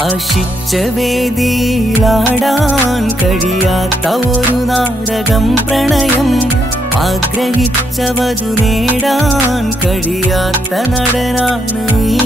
ആശിച്ച വേദിയിലാടാൻ കഴിയാത്ത ഒരു നാടകം പ്രണയം ആഗ്രഹിച്ചവതു നേടാൻ കഴിയാത്ത നടനാണ്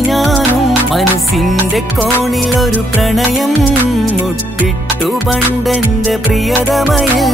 ഞാനും. മനസ്സിന്റെ കോണിൽ ഒരു പ്രണയം മുട്ടിട്ടു പണ്ടെന്റെ പ്രിയതമയിൽ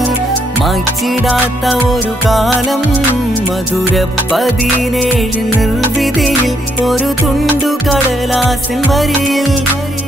മായ്ച്ചിടാത്ത ഒരു കാലം മധുര പതിനേഴ് നിർവിധിയിൽ ഒരു തുണ്ടു കടലാസിൻ വരിയിൽ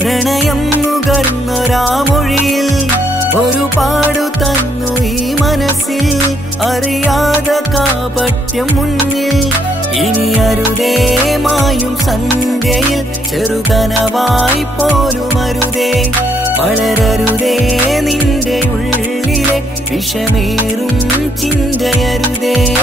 പ്രണയം നുകർന്നൊരാമൊഴിയിൽ ഒരു പാടു തന്നു ഈ മനസ്സിൽ. അറിയാതെ കാപട്യം മുന്നിൽ ഇനി അരുതേ മായും സന്ധ്യയിൽ ചെറുകനവായി പോലും അരുതേ. വളരരുതേ നിന്റെ ഉള്ളിലെ വിഷമേറും ചിന്തയരുതേ.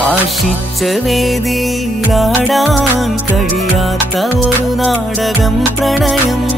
ആശിച്ച വേദിയിലാടാൻ കഴിയാത്ത ഒരു നാടകം പ്രണയം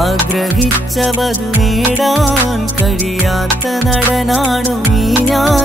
ആഗ്രഹിച്ചവതു നേടാൻ കഴിയാത്ത നടനാണു ഈ ഞാനും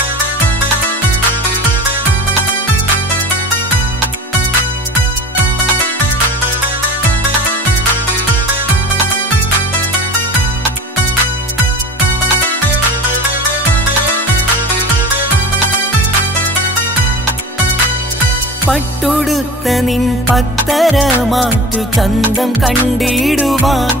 പട്ടുടുത്ത നിൻ പത്തര മാറ്റു ചന്തം കണ്ടിടുവാൻ.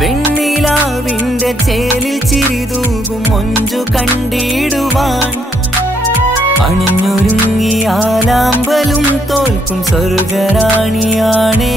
വെണ്ണിലാവിന്റെ ചേലിൽ ചിരിതൂകും മൊഞ്ചു കണ്ടിടുവാൻ. അണിഞ്ഞൊരുങ്ങി ആലാമ്പലും തോൽക്കും സ്വർഗറാണിയാണേ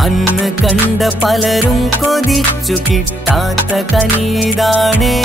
അന്ന് കണ്ട പലരും കൊതിച്ചു കിട്ടാത്ത കനീതാണേ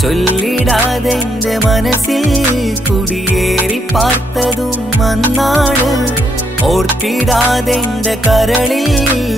ചൊല്ലിടാതെ എന്റെ മനസ്സിൽ കുടിയേറി പാർത്തതും അന്നാണ്. ഓർത്തിടാതെ എന്റെ കരളിൽ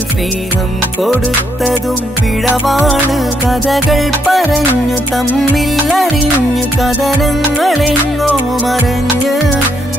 സ്നേഹം കൊടുത്തതും പിഴവാണ്. കഥകൾ പറഞ്ഞു തമ്മിൽ അറിഞ്ഞു കഥനങ്ങളെങ്ങോ മറഞ്ഞ്.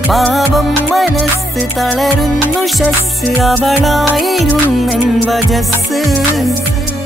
പാപം മനസ്സ് തളരുന്നു ഷസ് അവളായിരുന്നെൻ വജസ്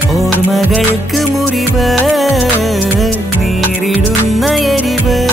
ഓർമ്മകൾക്ക് മുറിവ് നേരിടുന്ന എരിവ്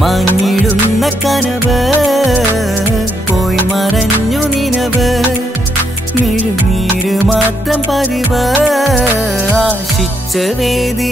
മാഞ്ഞിടുന്ന കനവ് പോയി മറഞ്ഞു നിനവ് മിഴുനീര് മാത്രം പതിവ്. ആശിച്ച വേദിയിലാടാൻ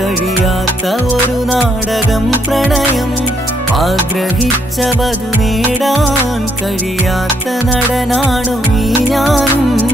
കഴിയാത്ത ഒരു നാടകം പ്രണയം ആഗ്രഹിച്ചവതു നേടാൻ കഴിയാത്ത നടനാണു ഈ ഞാനും.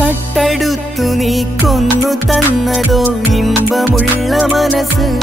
കട്ടെടുത്തു നീ കൊന്നു തന്നതോ ഇമ്പമുള്ള മനസ്സ്.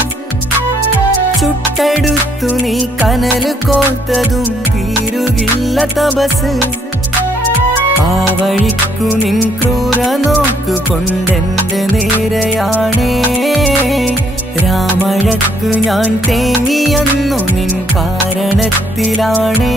ചുട്ടെടുത്തു നീ കനൽ കോത്തതും തീരുകില്ല തപസ്. ആ വഴിക്കു നിൻ ക്രൂര നോക്കു കൊണ്ടെന്റെ നേരെയാണേ. രാമഴക്കു ഞാൻ തേങ്ങിയെന്നു നിൻ കാരണത്തിലാണേ.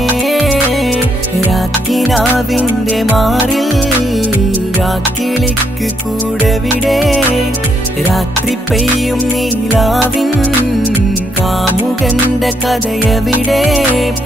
രാക്കിനാവിന്റെ മാറിൽ രാക്കിളിക്ക് കൂടവിടെ? രാത്രി പെയ്യും നീലാവിൻ കാമുകന്റെ കഥയവിടെ?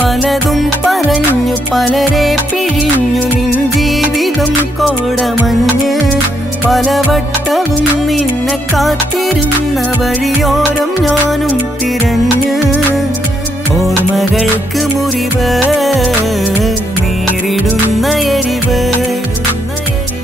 പലതും പറഞ്ഞു പലരെ പിഴിഞ്ഞു നിൻ ജീവിതം കോടമഞ്ഞ്. പലവട്ടവും നിന്നെ കാത്തിരുന്ന വഴിയോരം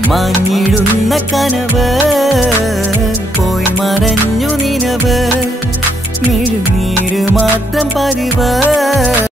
മാഞ്ഞിടുന്ന കനവ് പോയി മറഞ്ഞു നിനവ് മിഴുനീര് മാത്രം പതിവ്.